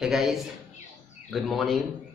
Hey guys, good morning.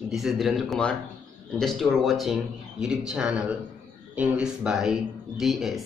This is Dhirendra Kumar. And just you are YouTube channel English by DS.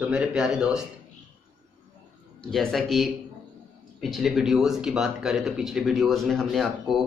तो मेरे प्यारे दोस्त जैसा कि पिछले वीडियोस की बात करें तो पिछले वीडियोस में हमने आपको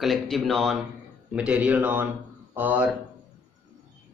कलेक्टिव नॉन मटेरियल नॉन और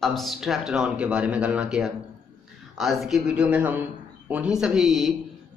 अब्स्ट्रैक्ट नॉन के बारे में गणना किया आज की वीडियो में हम उन्हीं सभी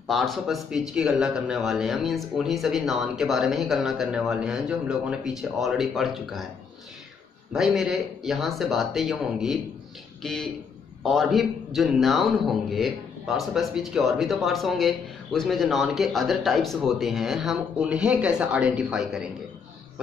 पार्ट्स ऑफ़ स्पीच की गणना करने वाले हैं। मीन्स उन्हीं सभी नॉन के बारे में ही गणना करने वाले हैं, जो हम लोगों ने पीछे ऑलरेडी पढ़ चुका है। भाई, मेरे यहाँ से बातें ये होंगी कि और भी जो नाउन होंगे पार्ट्स ऑफ़ स्पीच के और भी तो पार्ट्स होंगे, उसमें जो नॉन के अदर टाइप्स होते हैं, हम उन्हें कैसे आइडेंटिफाई करेंगे?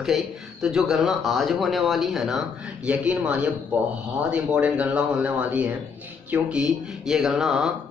Okay okay? तो जो गणना आज होने वाली है ना, यकीन मानिए, बहुत इंपॉर्टेंट गणना होने वाली है, क्योंकि ये गणना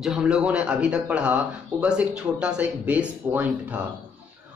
जो हम लोगों ने अभी तक पढ़ा, वो बस एक छोटा सा एक बेस पॉइंट था।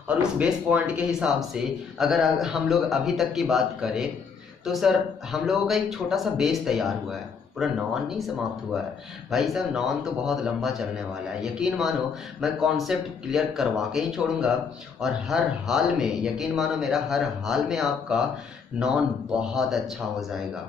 और उस बेस पॉइंट के हिसाब से अगर हम लोग अभी तक की बात करें तो सर, हम लोगों का एक छोटा सा बेस तैयार हुआ है। पूरा नॉन नहीं समाप्त हुआ है। भाई साहब नॉन तो बहुत लंबा चलने वाला है। यकीन मानो, मैं कॉन्सेप्ट क्लियर करवा के ही छोड़ूँगा। और हर हाल में, यकीन मानो मेरा हर हाल में आपका नॉन बहुत अच्छा हो जाएगा।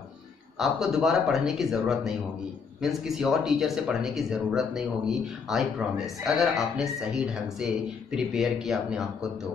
आपको दोबारा पढ़ने की ज़रूरत नहीं होगी। मीन्स किसी और टीचर से पढ़ने की ज़रूरत नहीं होगी आई प्रॉमिस अगर आपने सही ढंग से प्रिपेयर किया अपने आप को तो।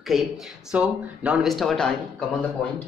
Okay so don't waste our time come on the point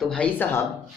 तो भाई साहब,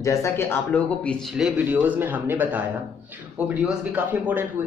जैसा कि आप लोगों को पिछले वीडियोस में हमने बताया, वो वीडियोस भी काफ़ी इंपॉर्टेंट हुए।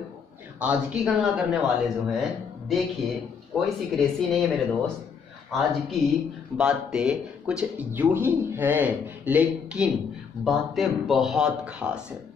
आज की गणना करने वाले जो हैं, देखिए, कोई सीक्रेसी नहीं है मेरे दोस्त। आज की बातें कुछ यूँ ही हैं, लेकिन बातें बहुत खास हैं।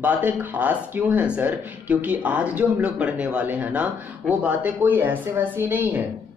बातें खास क्यों हैं, सर? क्योंकि आज जो हम लोग पढ़ने वाले हैं ना, वो बातें कोई ऐसे वैसी नहीं है।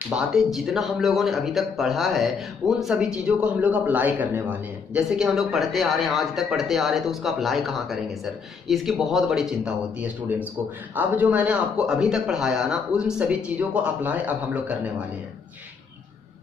बातें जितना हम लोगों ने अभी तक पढ़ा है, उन सभी चीज़ों को हम लोग अप्लाई करने वाले हैं। जैसे कि हम लोग पढ़ते आ रहे हैं, आज तक पढ़ते आ रहे हैं तो उसको अप्लाई कहाँ करेंगे सर इसकी बहुत बड़ी चिंता होती है स्टूडेंट्स को। अब जो मैंने आपको अभी तक पढ़ाया ना, उन सभी चीज़ों को अप्लाई अब हम लोग करने वाले हैं।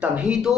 तभी तो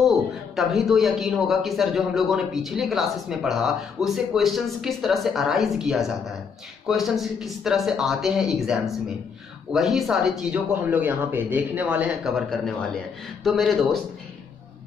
तभी तो यकीन होगा कि सर जो हम लोगों ने पिछले क्लासेस में पढ़ा, उससे क्वेश्चंस किस तरह से अराइज किया जाता है? क्वेश्चंस किस तरह से आते हैं एग्ज़ाम्स में? वही सारी चीज़ों को हम लोग यहाँ पे देखने वाले हैं कवर करने वाले हैं। तो मेरे दोस्त,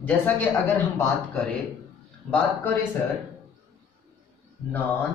जैसा कि अगर हम बात करें बात करें सर, नॉन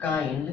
काइंड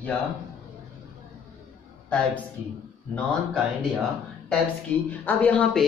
या टाइप्स की नॉन काइंड या टाइप्स की। अब यहाँ पे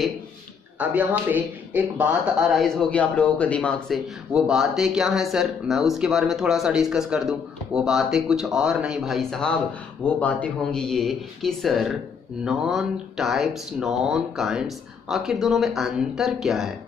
अब यहाँ पे एक बात अराइज होगी आप लोगों के दिमाग से। वो बातें क्या हैं, सर? मैं उसके बारे में थोड़ा सा डिस्कस कर दूँ। वो बातें कुछ और नहीं, भाई साहब। वो बातें होंगी ये कि, sir noun types noun kinds आखिर दोनों में अंतर क्या है?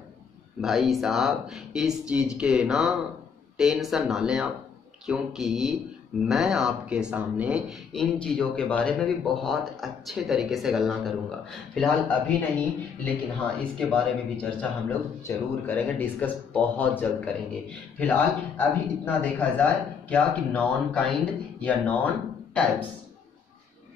भाई साहब, इस चीज़ के ना टेंशन ना लें आप, क्योंकि मैं आपके सामने इन चीज़ों के बारे में भी बहुत अच्छे तरीके से गलना करूँगा। फ़िलहाल अभी नहीं, लेकिन हाँ इसके बारे में भी चर्चा हम लोग ज़रूर करेंगे, डिस्कस बहुत जल्द करेंगे। फ़िलहाल अभी इतना देखा जाए क्या कि नॉन काइंड या नॉन टाइप्स।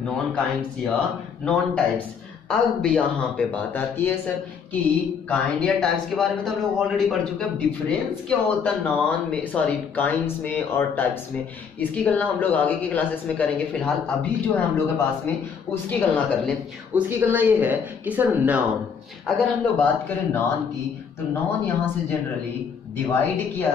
नॉन काइंड्स या नॉन टाइप्स। अब यहाँ पे बात आती है सर कि काइंड या टाइप्स के बारे में तो हम लोग ऑलरेडी पढ़ चुके हैं। डिफरेंस क्या होता है नॉन में सॉरी काइंड्स में और टाइप्स में? इसकी गणना हम लोग आगे की क्लासेस में करेंगे। फ़िलहाल अभी जो है हम लोग के पास में, उसकी गणना कर लें। उसकी गणना ये है कि सर नॉन अगर हम लोग बात करें नॉन की तो नॉन यहाँ से जनरली डिवाइड किया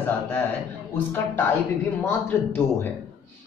जाता है, उसका टाइप भी मात्र दो है।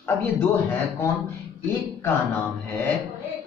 अब ये दो है कौन? एक का नाम है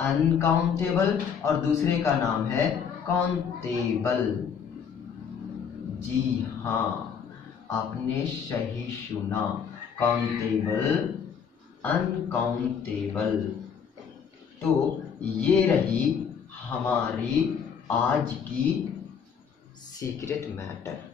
अनकाउंटेबल और दूसरे का नाम है काउंटेबल जी हाँ आपने सही सुना। काउंटेबल अनकाउंटेबल तो ये रही हमारी आज की सीक्रेट मैटर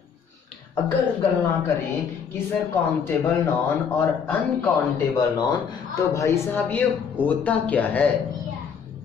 अगर गणना करें कि सर काउंटेबल नॉन और अनकाउंटेबल नॉन तो भाई साहब ये होता क्या है?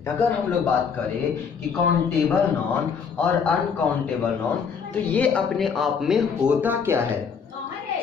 अगर हम लोग बात करें कि काउंटेबल नॉन और अनकाउंटेबल नॉन तो ये अपने आप में होता क्या है?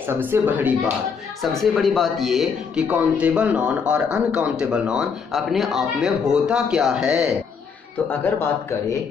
सबसे बड़ी बात, सबसे बड़ी बात ये कि काउंटेबल नॉन और अनकाउंटेबल नॉन अपने आप में होता क्या है? तो अगर बात करें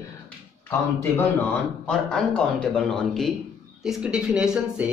काउंटेबल नॉन और अनकाउंटेबल नॉन की इसकी डिफिनेशन से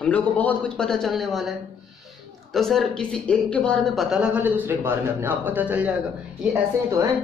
हम लोग को बहुत कुछ पता चलने वाला है। तो सर, किसी एक के बारे में पता लगा ले, दूसरे के बारे में अपने आप पता चल जाएगा। ये ऐसे ही तो है।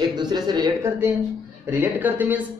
एक दूसरे से रिलेट करते हैं। रिलेट करते मीन्स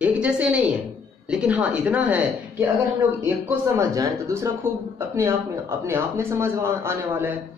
एक जैसे नहीं है। लेकिन हाँ इतना है कि अगर हम लोग एक को समझ जाएँ तो दूसरा खूब अपने आप में, अपने आप में समझ आने वाला है।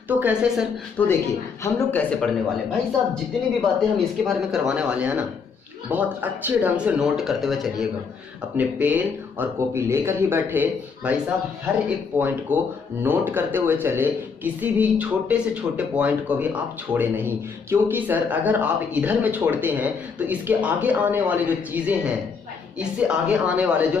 तो कैसे सर? तो देखिए, हम लोग कैसे पढ़ने वाले भाई साहब, जितनी भी बातें हम इसके बारे में करवाने वाले हैं ना बहुत अच्छे ढंग से नोट करते हुए चलिएगा। अपने पेन और कॉपी लेकर ही बैठे। भाई साहब, हर एक पॉइंट को नोट करते हुए चले। किसी भी छोटे से छोटे पॉइंट को भी आप छोड़े नहीं। क्योंकि सर, अगर आप इधर में छोड़ते हैं तो इसके आगे आने वाली जो चीज़ें हैं, इससे आगे आने वाले जो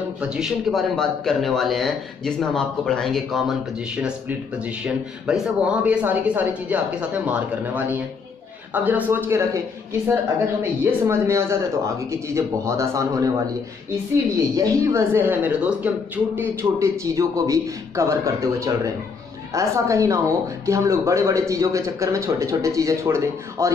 हम पोजीशन के बारे में बात करने वाले हैं, जिसमें हम आपको पढ़ाएँगे कॉमन पोजीशन स्प्लिट पोजीशन भाई सब वहाँ भी ये सारी की सारी चीज़ें आपके साथ में मार करने वाली हैं। अब जरा सोच के रखें कि सर, अगर हमें ये समझ में आ जाता है तो आगे की चीज़ें बहुत आसान होने वाली है। इसीलिए यही वजह है मेरे दोस्त, कि हम छोटे छोटे चीज़ों को भी कवर करते हुए चल रहे हैं। ऐसा कहीं ना हो कि हम लोग बड़े बड़े चीज़ों के चक्कर में छोटे छोटे चीज़ें छोड़ दें, और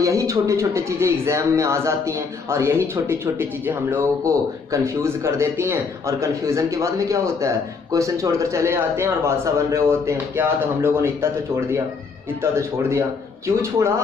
यही छोटे छोटे चीज़ें एग्ज़ाम में आ जाती हैं, और यही छोटी छोटी चीज़ें हम लोगों को कंफ्यूज कर देती हैं। और कंफ्यूजन के बाद में क्या होता है? क्वेश्चन छोड़कर चले आते हैं और बादशाह बन रहे होते हैं। क्या तो हम लोगों ने इतना तो छोड़ दिया, इतना तो छोड़ दिया। क्यों छोड़ा?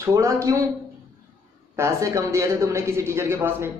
छोड़ा क्यों? पैसे कम दिए थे तुमने किसी टीचर के पास में।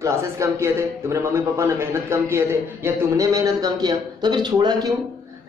क्लासेस कम किए थे तुम्हारे मम्मी पापा ने मेहनत कम किए थे, या तुमने मेहनत कम किया तो फिर छोड़ा क्यों?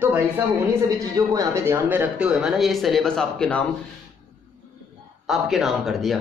तो भाई साहब, उन्हीं सभी चीज़ों को यहाँ पे ध्यान में रखते हुए मैंने ये सिलेबस आपके नाम आपके नाम कर दिया।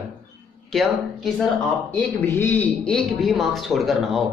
क्या? कि सर, आप एक भी एक भी मार्क्स छोड़कर ना हो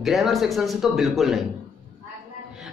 ग्रामर सेक्शन से तो बिल्कुल नहीं।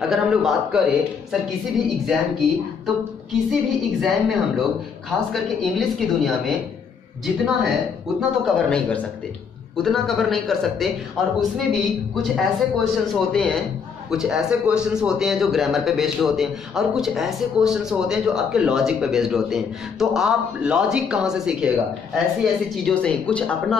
अगर हम लोग बात करें, सर, किसी भी एग्ज़ाम की तो किसी भी एग्ज़ाम में हम लोग, खास करके इंग्लिश की दुनिया में, जितना है, उतना तो कवर नहीं कर सकते। उतना कवर नहीं कर सकते, और उसमें भी कुछ ऐसे क्वेश्चंस होते हैं कुछ ऐसे क्वेश्चन होते हैं जो ग्रामर पे बेस्ड होते हैं और कुछ ऐसे क्वेश्चन होते हैं जो आपके लॉजिक पे बेस्ड होते हैं। तो आप लॉजिक कहाँ से सीखिएगा? ऐसी ऐसी चीज़ों से ही। कुछ अपना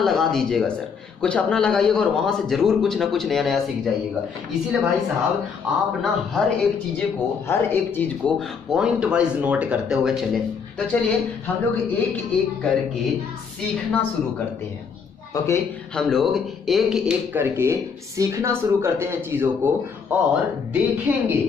लगा दीजिएगा सर कुछ अपना लगाइएगा और वहाँ से ज़रूर कुछ ना कुछ नया नया सीख जाइएगा। इसीलिए भाई साहब, आप ना हर एक चीज़ें को, हर एक चीज़ को पॉइंट वाइज नोट करते हुए चले। तो चलिए, हम लोग एक एक करके सीखना शुरू करते हैं। ओके हम लोग एक एक करके सीखना शुरू करते हैं चीज़ों को और देखेंगे।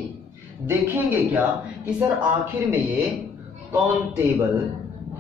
देखेंगे क्या? कि सर, आखिर में ये काउंटेबल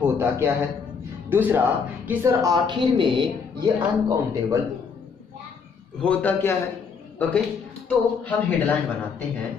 होता क्या है? दूसरा, कि सर, आखिर में ये अनकाउंटेबल होता क्या है? ओके तो हम हेडलाइन बनाते हैं।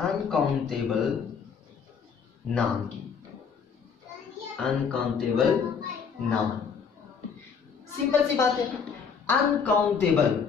अनकाउंटेबल नाम की। अनकाउंटेबल नाउन सिंपल सी बात है। अनकाउंटेबल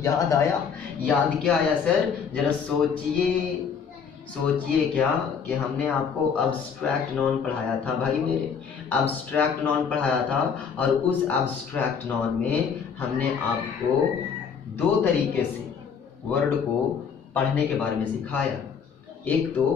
याद आया? याद क्या आया सर जरा सोचिए सोचिए क्या कि हमने आपको अब्स्ट्रैक्ट नॉन पढ़ाया था भाई मेरे। अब्स्ट्रैक्ट नॉन पढ़ाया था और उस अब्स्ट्रैक्ट नॉन में हमने आपको दो तरीके से वर्ड को पढ़ने के बारे में सिखाया। एक तो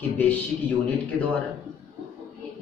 कि बेसिक यूनिट के द्वारा।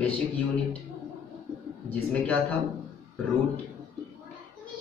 बेसिक यूनिट जिसमें क्या था? रूट।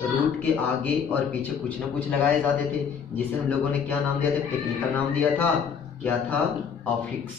रूट के आगे और पीछे कुछ ना कुछ लगाए जाते थे, जिसे हम लोगों ने क्या नाम दिया था? टेक्निकल नाम दिया था। क्या था? ऑफिक्स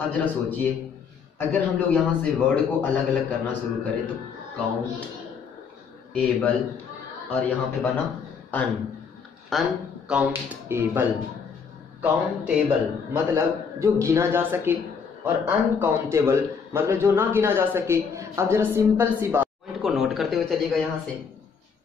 अब जरा सोचिए, अगर हम लोग यहाँ से वर्ड को अलग अलग करना शुरू करें तो काउंट एबल और यहाँ पे बना अन अनकाउंटेबल काउंटेबल मतलब जो गिना जा सके। और अनकाउंटेबल मतलब जो ना गिना जा सके। अब जरा सिंपल सी बात। पॉइंट को नोट करते हुए चलिएगा यहाँ से,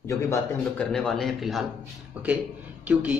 जो भी बातें हम लोग करने वाले हैं फ़िलहाल ओके क्योंकि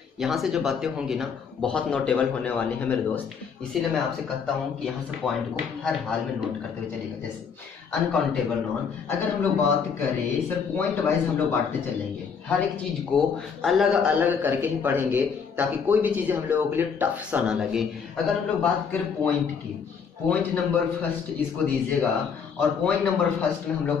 यहाँ से जो बातें होंगी ना, बहुत नोटेबल होने वाली हैं मेरे दोस्त। इसीलिए मैं आपसे कहता हूँ कि यहाँ से पॉइंट को हर हाल में नोट करते हुए चलेगा जैसे अनकाउंटेबल नॉन अगर हम लोग बात करें सर पॉइंट वाइज हम लोग बांटते चलेंगे। हर एक चीज़ को अलग अलग करके ही पढ़ेंगे, ताकि कोई भी चीज़ें हम लोगों के लिए टफ सा ना लगे। अगर हम लोग बात करें पॉइंट की पॉइंट नंबर फ़र्स्ट इसको दीजिएगा, और पॉइंट नंबर फ़र्स्ट में हम लोग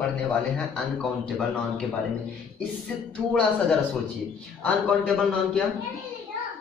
पढ़ने वाले हैं अनकाउंटेबल नॉन के बारे में। इससे थोड़ा सा जरा सोचिए। अनकाउंटेबल नॉन क्या?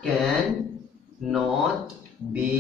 Can not be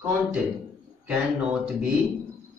counted can not be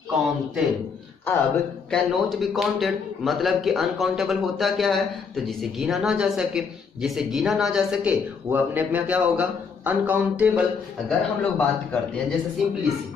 counted अब कैन नॉट बी काउंटेड मतलब कि अनकाउंटेबल होता क्या है? तो जिसे गिना ना जा सके, जिसे गिना ना जा सके, वो अपने आप में क्या होगा? अनकाउंटेबल अगर हम लोग बात करते हैं, जैसे सिंपली सी।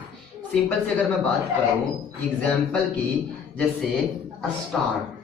सिंपल से अगर मैं बात करूँ एग्ज़ाम्पल की, जैसे स्टार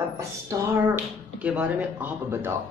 अब स्टार के बारे में आप बताओ।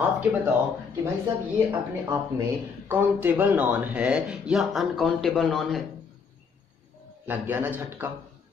आपके बताओ कि भाई साहब, ये अपने आप में काउंटेबल नॉन है या अनकाउंटेबल नॉन है? लग गया ना झटका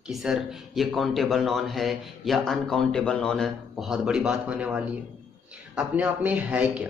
कि सर, ये काउंटेबल नॉन है या अनकाउंटेबल नॉन है? बहुत बड़ी बात होने वाली है। अपने आप में है क्या?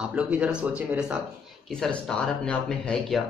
आप लोग भी ज़रा सोचें मेरे साथ कि सर स्टार अपने आप में है क्या?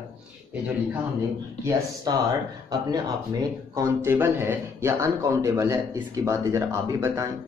ये जो लिखा हमने कि स्टार अपने आप में काउंटेबल है या अनकाउंटेबल है, इसकी बातें ज़रा आप भी बताएँ।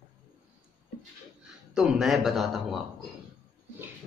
तो मैं बताता हूँ आपको।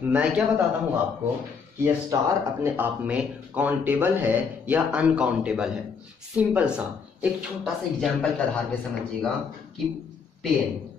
मैं क्या बताता हूँ आपको कि यह स्टार अपने आप में काउंटेबल है या अनकाउंटेबल है? सिंपल सा, एक छोटा सा एग्ज़ाम्पल के आधार पर समझिएगा कि पेन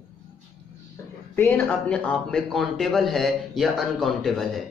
पेन अपने आप में काउंटेबल है या अनकाउंटेबल है?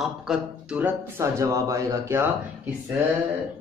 आपका तुरंत सा जवाब आएगा क्या? कि सर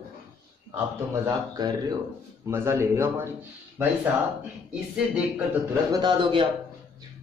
आप तो मज़ाक कर रहे हो, मज़ा ले रहे हो हमारी। भाई साहब इससे देखकर तो तुरंत बता दोगे आप।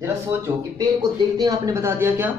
जरा सोचो कि पेन को देखते हैं आपने बता दिया क्या?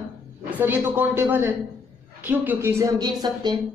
सर ये तो काउंटेबल है। क्यों? क्योंकि इसे हम गिन सकते हैं।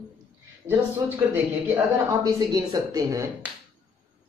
जरा सोच कर देखिए कि अगर आप इसे गिन सकते हैं,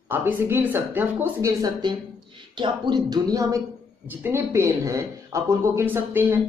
आप इसे गिन सकते हैं ऑफकोर्स गिन सकते हैं। क्या पूरी दुनिया में जितने पेन हैं, आप उनको गिन सकते हैं।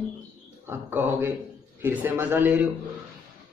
आप कहोगे, फिर से मज़ा ले रहे हो।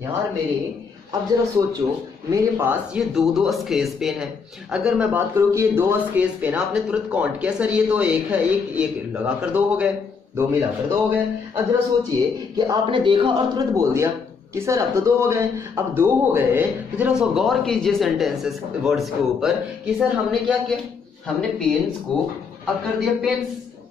यार मेरे, अब जरा सोचो, मेरे पास ये दो दो स्केच पेन है। अगर मैं बात करूँ कि ये दो स्केच पेन आपने तुरंत काउंट किया, सर, ये तो एक है, एक एक लगाकर दो हो गए, दो मिलाकर दो हो गए। अब जरा सोचिए कि आपने देखा और तुरंत बोल दिया कि सर, अब तो दो हो गए, अब दो हो गए। तो जरा सो गौर कीजिए सेंटेंसेस वर्ड्स के ऊपर कि सर, हमने क्या किया? हमने पेन्स को अब कर दिया पेन्स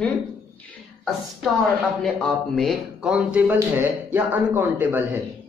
स्टार अपने आप में काउंटेबल है या अनकाउंटेबल है?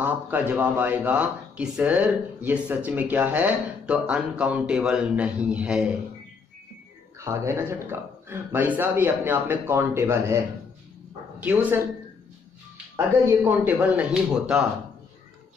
आपका जवाब आएगा कि सर, ये सच में क्या है? तो अनकाउंटेबल नहीं है। खा गए ना झटका। भाई साहब, ये अपने आप में काउंटेबल है। क्यों सर? अगर ये काउंटेबल नहीं होता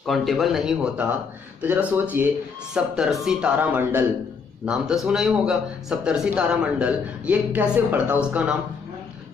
काउंटेबल नहीं होता तो जरा सोचिए, सप्तर्षि तारा मंडल नाम तो सुना ही होगा, सप्तर्षि तारा मंडल ये कैसे पड़ता उसका नाम?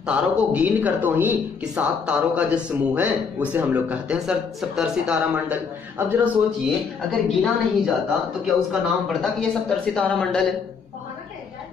तारों को गिन कर तो ही कि सात तारों का जो समूह है, उसे हम लोग कहते हैं सर, सप्तर्षि तारा मंडल अब जरा सोचिए, अगर गिना नहीं जाता तो क्या उसका नाम पड़ता कि ये सप्तर्षि तारा मंडल है?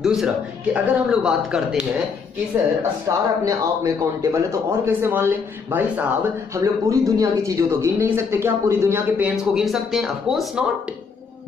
दूसरा, कि अगर हम लोग बात करते हैं कि सर स्टार अपने आप में काउंटेबल है तो और कैसे मान ले? भाई साहब, हम लोग पूरी दुनिया की चीज़ों तो गिन नहीं सकते, क्या पूरी दुनिया के पेन्स को गिन सकते हैं? ऑफकोर्स नॉट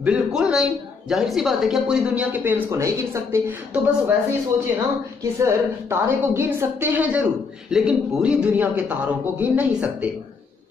बिल्कुल नहीं। ज़ाहिर सी बात है क्या पूरी दुनिया के पेरेंट्स को नहीं गिन सकते। तो बस वैसे ही सोचिए ना कि सर, तारे को गिन सकते हैं ज़रूर, लेकिन पूरी दुनिया के तारों को गिन नहीं सकते।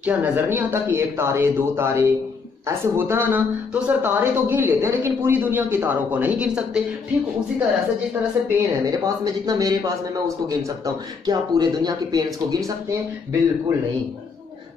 क्या नज़र नहीं आता कि एक तारे, दो तारे? ऐसे होता है ना तो सर तारे तो गिन लेते हैं, लेकिन पूरी दुनिया के तारों को नहीं गिन सकते। ठीक, उसी तरह से जिस तरह से पेन है, मेरे पास में जितना मेरे पास में मैं उसको गिन सकता हूँ। क्या पूरे दुनिया के पेन्स को गिन सकते हैं? बिल्कुल नहीं।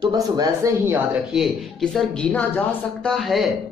तो बस वैसे ही याद रखिए कि सर गिना जा सकता है।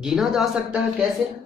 गिना जा सकता है कैसे?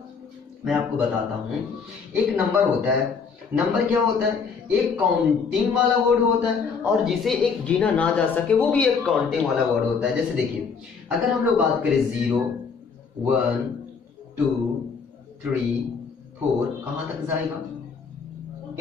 मैं आपको बताता हूँ। एक नंबर होता है। नंबर क्या होता है? एक काउंटिंग वाला वर्ड होता है और जिसे एक गिना ना जा सके, वो भी एक काउंटिंग वाला वर्ड होता है। जैसे देखिए, अगर हम लोग बात करें zero one two three four कहाँ तक जाएगा?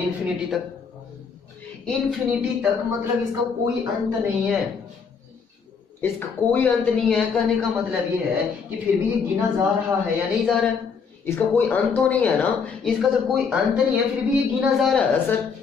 इंफिनिटी तक। इंफिनिटी तक मतलब इसका कोई अंत नहीं है। इसका कोई अंत नहीं है, कहने का मतलब ये है कि फिर भी ये गिना जा रहा है या नहीं जा रहा है? इसका कोई अंत तो नहीं है ना? इसका जब कोई अंत नहीं है, फिर भी ये गिना जा रहा है सर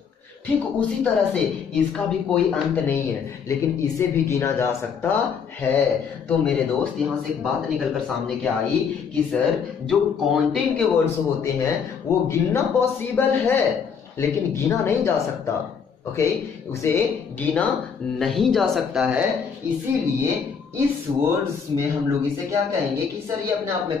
ठीक उसी तरह से इसका भी कोई अंत नहीं है, लेकिन इसे भी गिना जा सकता है। तो मेरे दोस्त, यहाँ से एक बात निकलकर सामने क्या आई कि सर, जो काउंटिंग के वर्ड्स होते हैं, वो गिनना पॉसिबल है, लेकिन गिना नहीं जा सकता। ओके उसे गिना नहीं जा सकता है। इसीलिए इस वर्ड्स में हम लोग इसे क्या कहेंगे कि सर, ये अपने आप में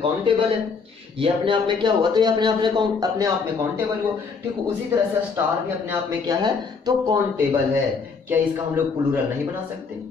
काउंटेबल है। ये अपने आप में क्या हुआ? तो ये अपने आप में अपने आप में काउंटेबल हुआ। ठीक, उसी तरह से स्टार भी अपने आप में क्या है? तो काउंटेबल है। क्या इसका हम लोग प्लूरल नहीं बना सकते?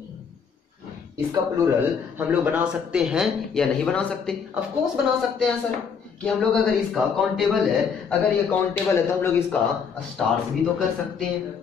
इसका प्लूरल हम लोग बना सकते हैं या नहीं बना सकते? ऑफकोर्स बना सकते हैं, सर। कि हम लोग अगर इसका काउंटेबल है, अगर ये काउंटेबल है तो हम लोग इसका स्टार्स भी तो कर सकते हैं।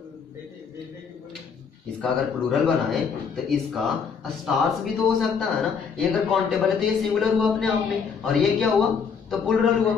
इसका अगर प्लूरल बनाए तो इसका स्टार्स भी तो हो सकता है ना? ये अगर काउंटेबल है तो ये सिंगुलर हुआ अपने आप में। और ये क्या हुआ? तो प्लूरल हुआ।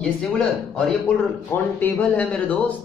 ये सिंगुलर और ये प्लूरल काउंटेबल है मेरे दोस्त।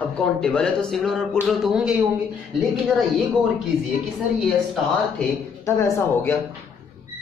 अब काउंटेबल है तो सिंगुलर और प्लूरल तो होंगे ही होंगे। लेकिन जरा ये गौर कीजिए कि सर ये स्टार थे, तब ऐसा हो गया।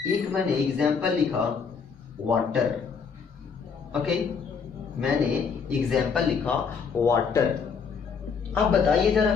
एक मैंने एग्ज़ाम्पल लिखा वाटर ओके मैंने एग्ज़ाम्पल लिखा वाटर आप बताइए जरा।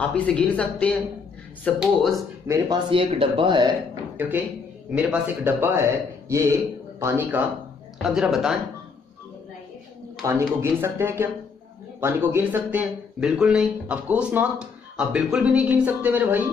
आप इसे गिन सकते हैं। सपोज़ मेरे पास ये एक डब्बा है ओके मेरे पास एक डब्बा है, ये पानी का। अब जरा बताएँ। पानी को गिन सकते हैं क्या? पानी को गिन सकते हैं? बिल्कुल नहीं। अफकोर्स नॉट आप बिल्कुल भी नहीं गिन सकते मेरे भाई।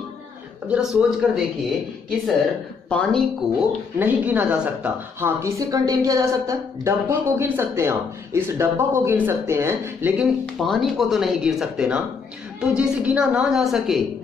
अब जरा सोच कर देखिए कि सर पानी को नहीं गिना जा सकता। हाँ किसे कंटेन किया जा सकता। है डब्बा को गिन सकते हैं आप। इस डब्बा को गिन सकते हैं, लेकिन पानी को तो नहीं गिन सकते ना। तो जिसे गिना ना जा सके,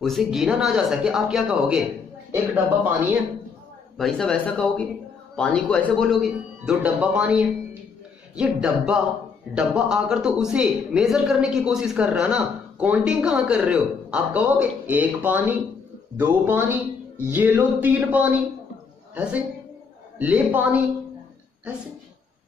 उसे गिना ना जा सके, आप क्या कहोगे? एक डब्बा पानी है। भाई साहब, ऐसा कहोगे? पानी को ऐसे बोलोगे? दो डब्बा पानी है। ये डब्बा डब्बा आकर तो उसे मेजर करने की कोशिश कर रहा ना। काउंटिंग कहाँ कर रहे हो? आप कहोगे, एक पानी, दो पानी ये लो तीन पानी ऐसे ले पानी ऐसे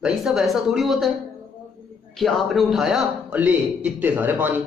भाई सब ऐसा थोड़ी होता है कि आपने उठाया और ले, इतने सारे पानी।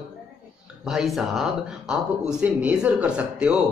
भाई साहब, आप उसे मेजर कर सकते हो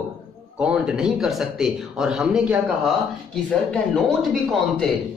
काउंट नहीं कर सकते। और हमने क्या कहा कि sir can not be counted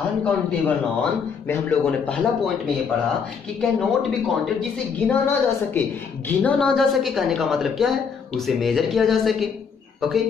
uncountable noun में हम लोगों ने पहला पॉइंट में ये पढ़ा कि कैन नॉट बी काउंटेड जिसे गिना ना जा सके। गिना ना जा सके कहने का मतलब क्या है? उसे मेजर किया जा सके। ओके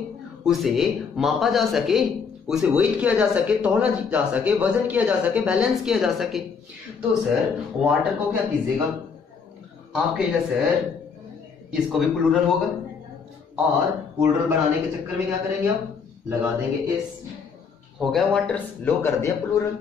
उसे मापा जा सके, उसे वेट किया जा सके तोड़ा जा सके, वज़न किया जा सके बैलेंस किया जा सके। तो सर वाटर को क्या कीजिएगा? आप कहेगा सर इसको भी प्लूरल होगा। और प्लूरल बनाने के चक्कर में क्या करेंगे आप? लगा देंगे इस। हो गया वाटर्स लो कर दिया प्लूरल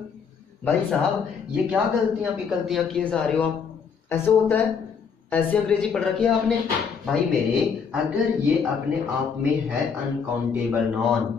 भाई साहब, ये क्या गलतियाँ भी गलतियाँ किए जा रहे हो आप? ऐसे होता है? ऐसी अंग्रेज़ी पढ़ रखी है आपने? भाई मेरे, अगर ये अपने आप में है अनकाउंटेबल नॉन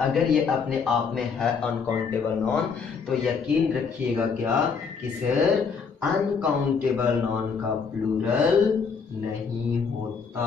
अगर ये अपने आप में है अनकाउंटेबल नॉन तो यकीन रखिएगा क्या कि सर अनकाउंटेबल नॉन का प्लूरल नहीं होता।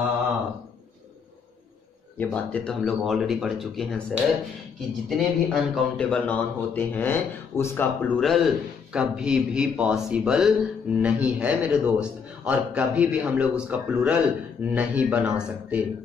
ये बातें तो हम लोग ऑलरेडी पढ़ चुके हैं सर कि जितने भी अनकाउंटेबल नॉन होते हैं, उसका प्लूरल कभी भी पॉसिबल नहीं है मेरे दोस्त, और कभी भी हम लोग उसका प्लूरल नहीं बना सकते।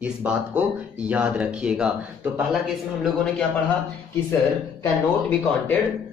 इस बात को याद रखिएगा। तो पहला केस में हम लोगों ने क्या पढ़ा कि sir can not be counted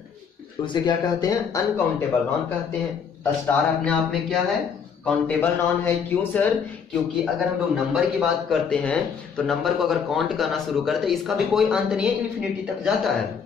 उसे क्या कहते हैं? अनकाउंटेबल नॉन कहते हैं। स्टार अपने आप में क्या है? काउंटेबल नॉन है। क्यों सर क्योंकि अगर हम लोग नंबर की बात करते हैं तो नंबर को अगर काउंट करना शुरू करते इसका भी कोई अंत नहीं है इन्फिनिटी तक जाता है।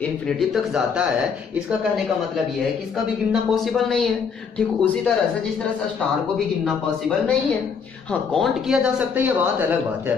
इन्फिनिटी तक जाता है, इसका कहने का मतलब यह है कि इसका भी गिनना पॉसिबल नहीं है। ठीक उसी तरह से, जिस तरह से स्टार को भी गिनना पॉसिबल नहीं है। हाँ काउंट किया जा सकता है, ये बात अलग बात है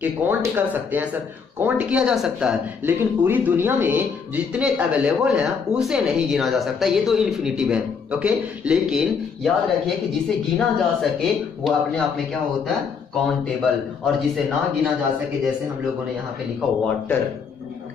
कि काउंट कर सकते हैं सर काउंट किया जा सकता है, लेकिन पूरी दुनिया में जितने अवेलेबल हैं, उसे नहीं गिना जा सकता। ये तो इन्फिनिटिव है। ओके लेकिन याद रखिए कि जिसे गिना जा सके, वो अपने आप में क्या होता है? काउंटेबल और जिसे ना गिना जा सके, जैसे हम लोगों ने यहाँ पे लिखा वाटर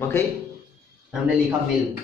ओके हमने लिखा मिल्क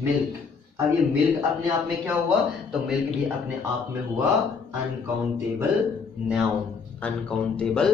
मिल्क अब ये मिल्क अपने आप में क्या हुआ? तो मिल्क भी अपने आप में हुआ अनकाउंटेबल नाउन अनकाउंटेबल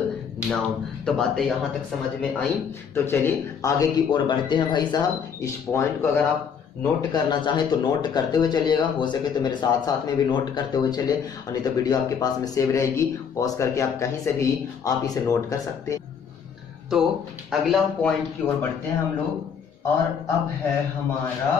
नाउन तो बातें यहाँ तक समझ में आई। तो चलिए आगे की ओर बढ़ते हैं भाई साहब। इस पॉइंट को अगर आप नोट करना चाहें तो नोट करते हुए चलिएगा। हो सके तो मेरे साथ साथ में भी नोट करते हुए चलिए, और नहीं तो वीडियो आपके पास में सेव रहेगी। पॉज करके आप कहीं से भी आप इसे नोट कर सकते हैं। तो अगला पॉइंट की ओर बढ़ते हैं हम लोग, और अब है हमारा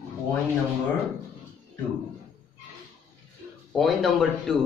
point number two point number two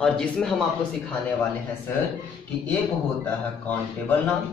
और जिसमें हम आपको सिखाने वाले हैं सर कि एक होता है काउंटेबल नाम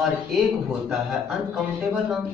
और एक होता है अनकाउंटेबल नाम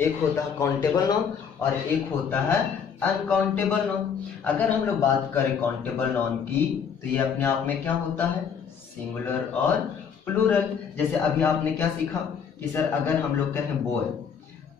एक होता है काउंटेबल नाम और एक होता है अनकाउंटेबल नाम अगर हम लोग बात करें काउंटेबल नाउन की तो ये अपने आप में क्या होता है? सिंगुलर और प्लूरल जैसे अभी आपने क्या सीखा कि सर अगर हम लोग कहें बॉय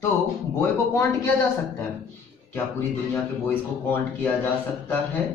तो बॉय को काउंट किया जा सकता है। क्या पूरी दुनिया के बॉयज़ को काउंट किया जा सकता है?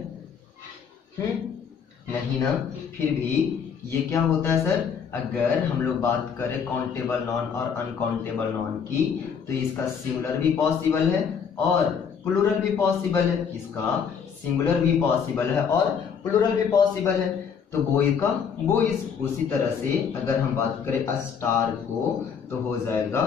हम्म नहीं ना। फिर भी ये क्या होता है सर? अगर हम लोग बात करें काउंटेबल नॉन और अनकाउंटेबल नॉन की तो इसका सिंगुलर भी पॉसिबल है और प्लूरल भी पॉसिबल है। इसका सिंगुलर भी पॉसिबल है और प्लूरल भी पॉसिबल है। तो बोई का बोइस उसी तरह से अगर हम बात करें अस्टार को तो हो जाएगा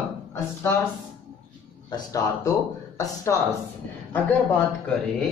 स्टार्स स्टार तो स्टार्स अगर बात करें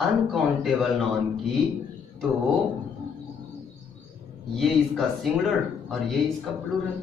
अनकाउंटेबल नॉन की तो ये इसका सिंगुलर और ये इसका प्लूरल।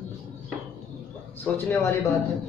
सोचने वाली बात है,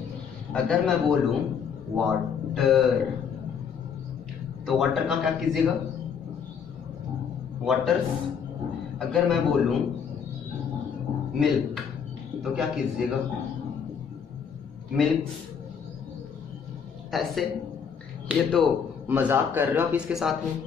अगर मैं बोलूँ वाटर तो वाटर का क्या कीजिएगा? वाटर्स अगर मैं बोलूँ मिल्क तो क्या कीजिएगा? मिल्क्स ऐसे। ये तो मज़ाक कर रहे हो आप इसके साथ में।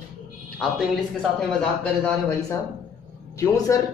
आप तो इंग्लिश के साथ में मज़ाक करे जा रहे हो भाई साहब। क्यों, सर?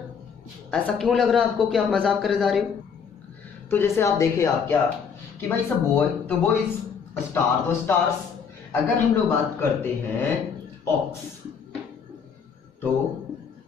ऐसा क्यों लग रहा है आपको कि आप मज़ाक करे जा रहे हो? तो जैसे आप देखे आप क्या, कि भाई सब बॉय तो बॉयज़ स्टार तो स्टार्स अगर हम लोग बात करते हैं ऑक्स तो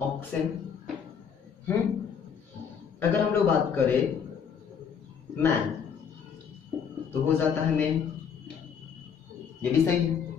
ऑक्सीजन हम्म अगर हम लोग बात करें मैन तो हो जाता है मैन ये भी सही है।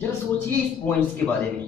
जरा सोचिए इस पॉइंट्स के बारे में।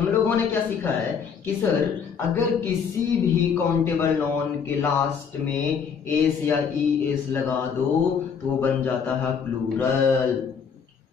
हम लोगों ने क्या सीखा है कि सर, अगर किसी भी काउंटेबल नॉन के लास्ट में एस या ई एस लगा दो तो वो बन जाता है प्लूरल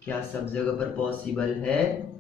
क्या सब जगह पर पॉसिबल है?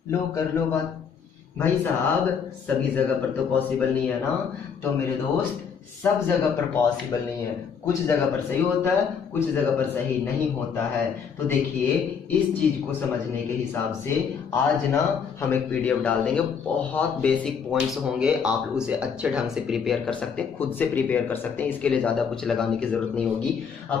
लो, कर लो बात. भाई साहब, सभी जगह पर तो पॉसिबल नहीं है ना? तो मेरे दोस्त सब जगह पर पॉसिबल नहीं है। कुछ जगह पर सही होता है, कुछ जगह पर सही नहीं होता है। तो देखिए, इस चीज़ को समझने के हिसाब से आज ना हम एक पीडीएफ डाल देंगे। बहुत बेसिक पॉइंट्स होंगे। आप उसे अच्छे ढंग से प्रिपेयर कर सकते हैं, खुद से प्रिपेयर कर सकते हैं। इसके लिए ज़्यादा कुछ लगाने की ज़रूरत नहीं होगी। आप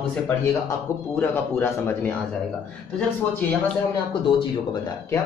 उसे पढ़िएगा, आपको पूरा का पूरा समझ में आ जाएगा। तो जरा सोचिए, यहाँ से हमने आपको दो चीज़ों को बताया। क्या?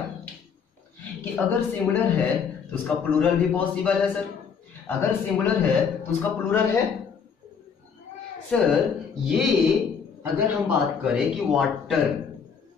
कि अगर सिमिलर है तो उसका प्लूरल भी पॉसिबल है सर अगर सिंगुलर है तो उसका प्लूरल है? सर, ये अगर हम बात करें कि वाटर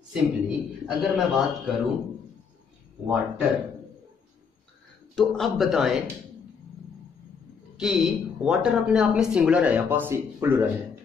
सिंपली अगर मैं बात करूँ वाटर तो अब बताएँ कि वाटर अपने आप में सिंगुलर है या प्लूरल है।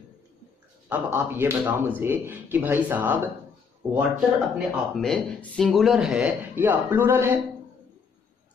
अब आप ये बताओ मुझे कि भाई साहब वाटर अपने आप में सिंगुलर है या प्लूरल है?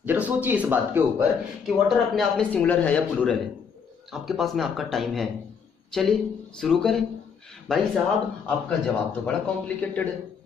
जरा सोचिए इस बात के ऊपर कि वाटर अपने आप में सिंगुलर है या प्लूरल है। आपके पास में आपका टाइम है। चलिए, शुरू करें। भाई साहब, आपका जवाब तो बड़ा कॉम्प्लिकेटेड है।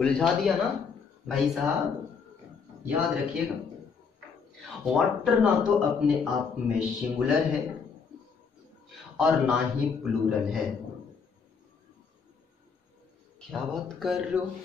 उलझा दिया ना? भाई साहब, याद रखिएगा। वाटर ना तो अपने आप में सिंगुलर है और ना ही प्लूरल है। क्या बात कर रहे हो?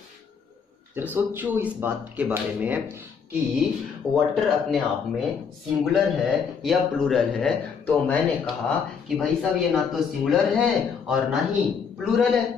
जरा सोचो इस बात के बारे में। कि वाटर अपने आप में सिंगुलर है या प्लूरल है तो मैंने कहा कि भाई साहब, ये ना तो सिंगुलर है और ना ही प्लूरल है।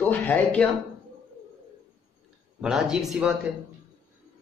तो है क्या? बड़ा अजीब सी बात है।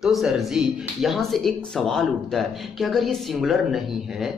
तो सर जी, यहाँ से एक सवाल उठता है कि अगर ये सिंगुलर नहीं है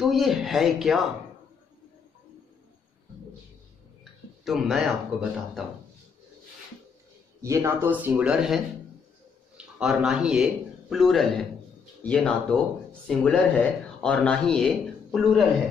तो ये है क्या? तो मैं आपको बताता हूँ। ये ना तो सिंगुलर है और ना ही ये प्लूरल है। ये ना तो सिंगुलर है और ना ही ये प्लूरल है।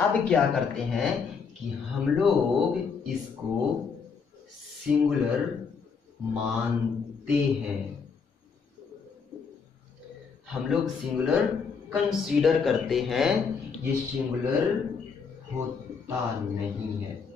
अब क्या करते हैं कि हम लोग इसको सिंगुलर मानते हैं। हम लोग सिंगुलर कंसीडर करते हैं, ये सिंगुलर होता नहीं है।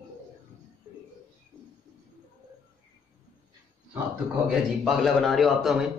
आप तो कहोगे अजीब पागला बना रहे हो आप तो हमें?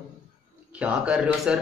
क्या कर रहे हो, सर?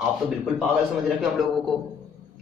आप तो बिल्कुल पागल समझ रखे हम लोगों को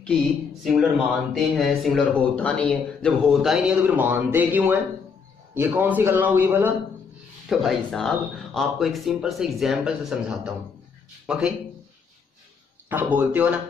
कि सिंगुलर मानते हैं, सिंगुलर होता नहीं है। जब होता ही नहीं है तो फिर मानते क्यों है? ये कौन सी गलना हुई भला? तो भाई साहब, आपको एक सिंपल से एग्ज़ाम्पल से समझाता हूँ। ओके? आप बोलते हो ना,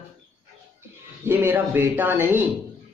ये मेरा बेटा नहीं,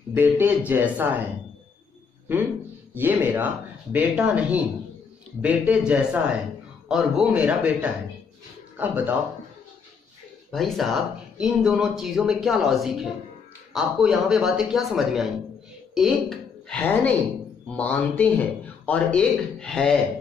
बेटे जैसा है। हम्म? ये मेरा बेटा नहीं, बेटे जैसा है। और वो मेरा बेटा है। अब बताओ, भाई साहब, इन दोनों चीज़ों में क्या लॉजिक है? आपको यहाँ पे बातें क्या समझ में आई? एक है नहीं, मानते हैं, और एक है।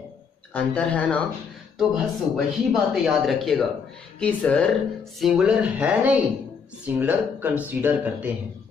अंतर है ना? तो बस वही बातें याद रखिएगा कि सर सिंगुलर है नहीं सिंगुलर कंसीडर करते हैं।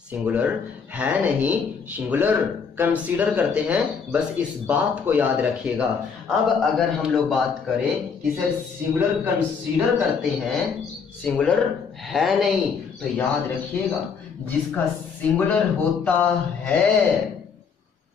सिंगुलर है नहीं सिंगुलर कंसीडर करते हैं, बस इस बात को याद रखिएगा। अब अगर हम लोग बात करें कि सर सिंगुलर कंसीडर करते हैं सिंगुलर है नहीं तो याद रखिएगा, जिसका सिंगुलर होता है,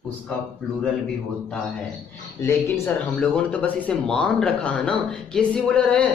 उसका प्लूरल भी होता है। लेकिन सर, हम लोगों ने तो बस इसे मान रखा है ना, कि सिंगुलर है,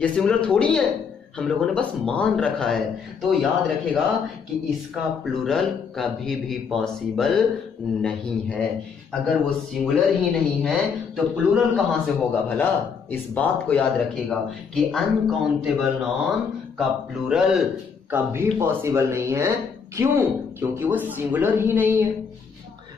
ये सिंगुलर थोड़ी है। हम लोगों ने बस मान रखा है। तो याद रखेगा कि इसका प्लूरल कभी भी पॉसिबल नहीं है। अगर वो सिंगुलर ही नहीं है तो प्लूरल कहाँ से होगा भला? इस बात को याद रखिएगा कि अनकाउंटेबल नॉन का प्लूरल कभी पॉसिबल नहीं है। क्यों? क्योंकि वो सिंगुलर ही नहीं है।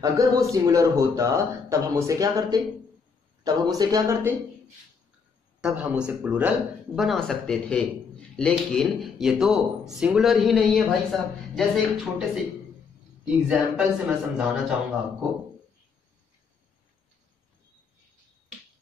अगर वो सिंगुलर होता, तब हम उसे क्या करते? तब हम उसे क्या करते? तब हम उसे प्लूरल बना सकते थे। लेकिन ये तो सिंगुलर ही नहीं है भाई साहब। जैसे एक छोटे से एग्ज़ाम्पल से मैं समझाना चाहूँगा आपको।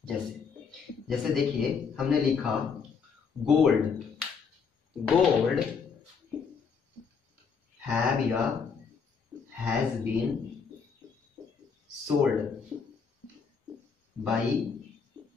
जैसे जैसे देखिए, हमने लिखा गोल्ड गोल्ड हैव या has been sold by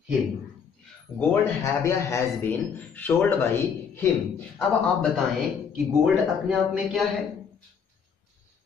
him gold have या has been sold by him अब आप बताएँ कि गोल्ड अपने आप में क्या है?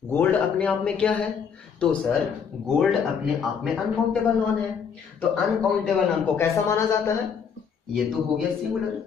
गोल्ड अपने आप में क्या है? तो सर गोल्ड अपने आप में अनकाउंटेबल नॉन है। तो अनकाउंटेबल नॉन को कैसा माना जाता है? ये तो हो गया सिंगुलर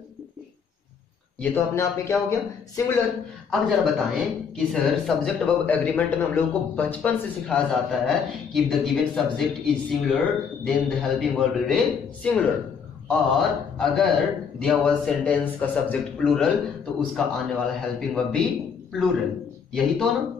ये तो अपने आप में क्या हो गया? सिंगुलर अब जरा बताएँ कि सर सब्जेक्ट वर्ब एग्रीमेंट में हम लोगों को बचपन से सिखाया जाता है कि the given subject is singular then the helping verb will be singular और अगर दिया हुआ सेंटेंस का सब्जेक्ट प्लूरल तो उसका आने वाला हेल्पिंग वर्ब भी प्लूरल यही तो ना?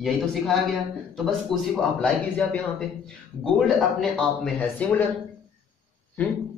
यही तो सिखाया गया। तो बस उसी को अप्लाई कीजिए आप यहाँ पे। गोल्ड अपने आप में है सिंगुलर हम्म?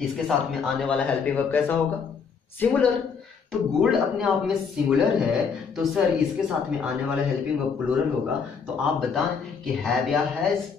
इसके साथ में आने वाला हेल्पिंग वर्ब कैसा होगा? सिंगुलर तो गोल्ड अपने आप में सिंगुलर है तो सर इसके साथ में आने वाला हेल्पिंग वर्ब प्लूरल होगा। तो आप बताएँ कि हैव या हैज़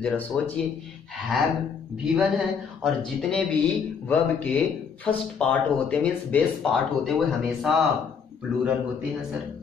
तो जरा सोचिए हैव भी वन है और जितने भी वर्ब के फ़र्स्ट पार्ट होते हैं मीन्स बेस पार्ट होते हैं, वो हमेशा प्लूरल होते हैं सर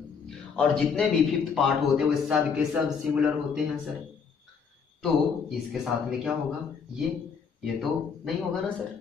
और जितने भी फिफ्थ पार्ट होते हैं, वो सब के सब सिंगुलर होते हैं सर तो इसके साथ में क्या होगा? ये ये तो नहीं होगा ना सर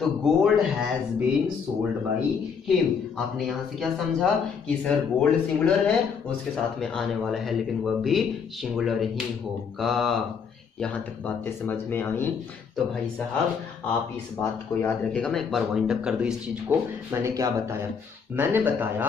तो gold has been sold by him आपने यहाँ से क्या समझा कि सर गोल्ड सिंगुलर है, उसके साथ में आने वाला है, लेकिन वह भी सिंगुलर ही होगा। यहाँ तक बातें समझ में आई। तो भाई साहब, आप इस बात को याद रखेगा मैं एक बार वाइंड अप कर दूँ इस चीज़ को। मैंने क्या बताया? मैंने बताया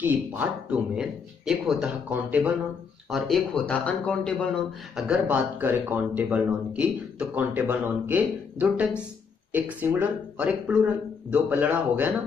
कि पार्ट टू में एक होता है काउंटेबल नॉन और एक होता है अनकाउंटेबल नॉन अगर बात करें काउंटेबल नॉन की तो काउंटेबल नॉन के दो टाइप्स एक सिंगुलर और एक प्लूरल दो पलड़ा हो गया ना?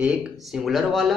एक सिंगुलर वाला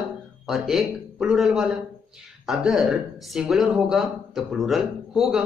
और एक प्लूरल वाला। अगर सिंगुलर होगा तो प्लूरल होगा।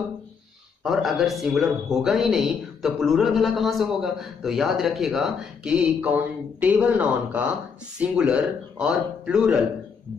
और अगर सिंगुलर होगा ही नहीं तो प्लूरल भला कहाँ से होगा? तो याद रखिएगा कि काउंटेबल नॉन का सिंगुलर और प्लूरल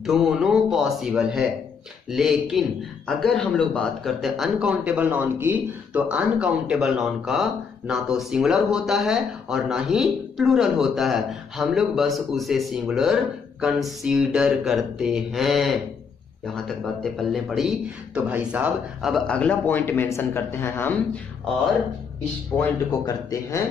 दोनों पॉसिबल है। लेकिन अगर हम लोग बात करते हैं अनकाउंटेबल नॉन की तो अनकाउंटेबल नॉन का ना तो सिंगुलर होता है और ना ही प्लूरल होता है। हम लोग बस उसे सिंगुलर कंसीडर करते हैं। यहाँ तक बातें पल्ले पड़ी। तो भाई साहब, अब अगला पॉइंट मेंशन करते हैं हम, और इस पॉइंट को करते हैं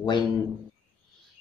वन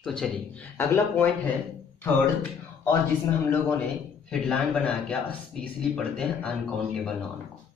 तो चलिए, अगला पॉइंट है थर्ड और जिसमें हम लोगों ने हेडलाइन बनाया क्या स्पेशली पढ़ते हैं अनकाउंटेबल नॉन को।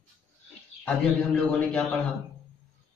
अभी अभी हम लोगों ने क्या पढ़ा?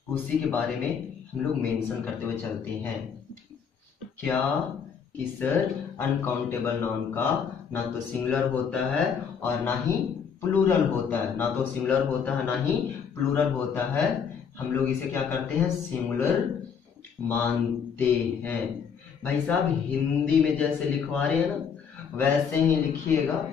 उसी के बारे में हम लोग मेंशन करते हुए चलते हैं। क्या? कि सर अनकाउंटेबल नॉन का ना तो सिंगुलर होता है और ना ही प्लूरल होता है। ना तो सिंगुलर होता है, ना ही प्लूरल होता है। हम लोग इसे क्या करते हैं? सिंगुलर मानते हैं। भाई साहब, हिंदी में जैसे लिखवा रहे हैं ना, वैसे ही लिखिएगा।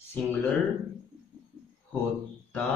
सिंगुलर होता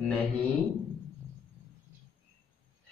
नहीं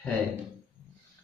है।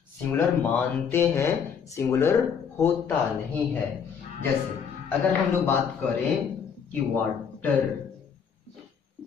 सिंगुलर मानते हैं सिंगुलर होता नहीं है। जैसे, अगर हम लोग बात करें कि वाटर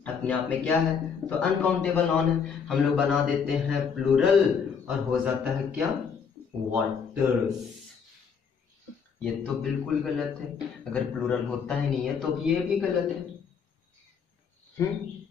अपने आप में क्या है तो अनकाउंटेबल नॉन है। हम लोग बना देते हैं प्लूरल और हो जाता है क्या? वाटर्स ये तो बिल्कुल गलत है। अगर प्लूरल होता ही नहीं है तो ये भी गलत है। हम्म?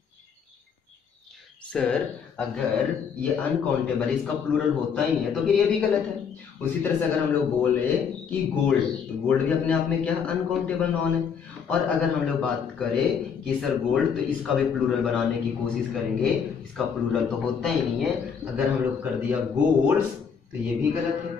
सर अगर ये अनकाउंटेबल इसका प्लूरल होता ही है तो फिर ये भी गलत है। उसी तरह से अगर हम लोग बोले कि गोल्ड तो गोल्ड भी अपने आप में क्या? अनकाउंटेबल नॉन है। और अगर हम लोग बात करें कि सर गोल्ड तो इसका भी प्लूरल बनाने की कोशिश करेंगे। इसका प्लूरल तो होता ही नहीं है। अगर हम लोग कर दिया गोल्ड्स तो ये भी गलत है।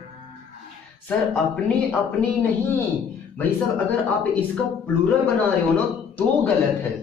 सर अपनी अपनी नहीं। भाई साहब, अगर आप इसका प्लूरल बना रहे हो ना तो गलत है।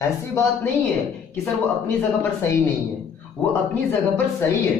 ऐसी बात नहीं है। कि सर वो अपनी जगह पर सही नहीं है। वो अपनी जगह पर सही है।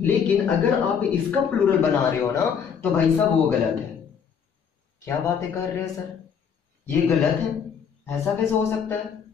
लेकिन अगर आप इसका प्लूरल बना रहे हो ना तो भाई साहब वो गलत है। क्या बातें कर रहे हैं सर? ये गलत है। ऐसा कैसे हो सकता है?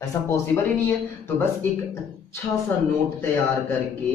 ऐसा पॉसिबल ही नहीं है। तो बस एक अच्छा सा नोट तैयार करके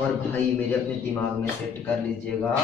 और भाई मेरे अपने दिमाग में सेट कर लीजिएगा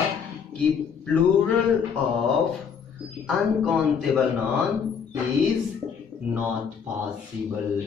कि plural of uncountable noun is not possible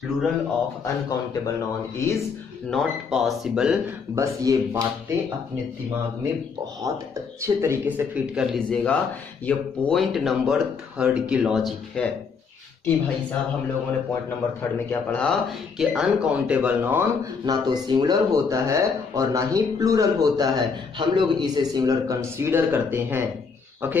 plural of uncountable noun is not possible बस ये बातें अपने दिमाग में बहुत अच्छे तरीके से फिट कर लीजिएगा। ये पॉइंट नंबर थर्ड की लॉजिक है। कि भाई साहब, हम लोगों ने पॉइंट नंबर थर्ड में क्या पढ़ा? कि अनकाउंटेबल नॉन ना तो सिंगुलर होता है और ना ही प्लूरल होता है। हम लोग इसे सिंगुलर कंसीडर करते हैं। ओके?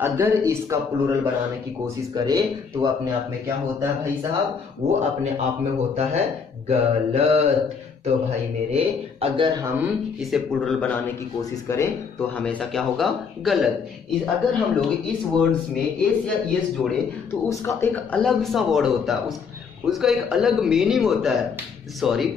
अगर इसका प्लूरल बनाने की कोशिश करे तो अपने आप में क्या होता है भाई साहब? वो अपने आप में होता है गलत। तो भाई मेरे, अगर हम इसे प्लूरल बनाने की कोशिश करें तो हमेशा क्या होगा? गलत। इस, अगर हम लोग इस वर्ड्स में एस या एस जोड़े तो उसका एक अलग सा वर्ड होता है। उस, उसका एक अलग मीनिंग होता है। सॉरी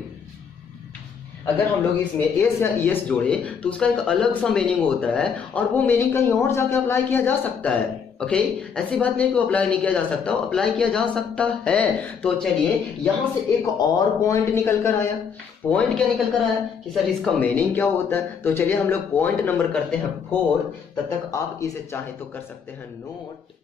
अगर हम लोग इसमें एस या एस जोड़े तो उसका एक अलग सा मीनिंग होता है और वो मीनिंग कहीं और जाके अप्लाई किया जा सकता है ओके okay? ऐसी बात नहीं कि अप्लाई नहीं किया जा सकता अप्लाई किया जा सकता है। तो चलिए, यहाँ से एक और पॉइंट निकल कर आया। पॉइंट क्या निकल कर आया? कि सर इसका मीनिंग क्या होता है? तो चलिए हम लोग पॉइंट नंबर करते हैं फोर तब तक आप इसे चाहे तो कर सकते हैं नोट